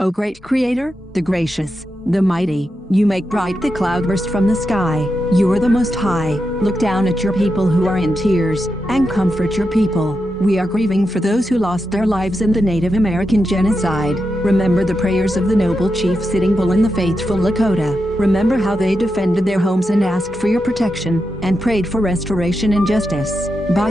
O great Creator, the gracious, the mighty, you make bright the cloudburst from the sky. You are the Most High. Look down at your people who are in tears, and comfort your people. We are grieving for those who lost their lives in the Native American genocide. Remember the prayers of the noble chief Sitting Bull and the faithful Lakota. Remember how they defended their homes and asked for your protection, and prayed for restoration and justice. By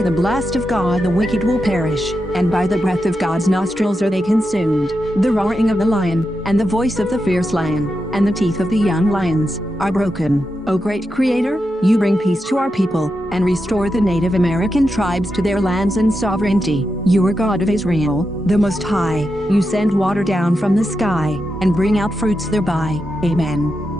the blast of God the wicked will perish, and by the breath of God's nostrils are they consumed. The roaring of the lion, and the voice of the fierce lion, and the teeth of the young lions, are broken. O great Creator, you bring peace to our people, and restore the Native American tribes to their lands and sovereignty. You are God of Israel, the Most High. You send water down from the sky, and bring out fruits thereby. Amen.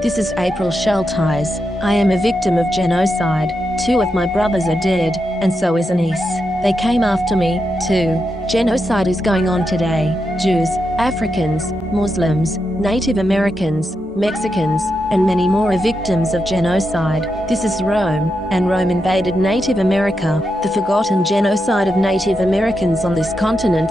This is April Schulthies. I am a victim of genocide. Two of my brothers are dead, and so is a niece. They came after me, too. Genocide is going on today. Jews, Africans, Muslims, Native Americans, Mexicans, and many more are victims of genocide. This is Rome, and Rome invaded Native America. The forgotten genocide of Native Americans on this continent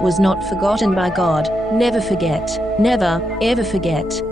was not forgotten by God. Never forget. Never, ever forget.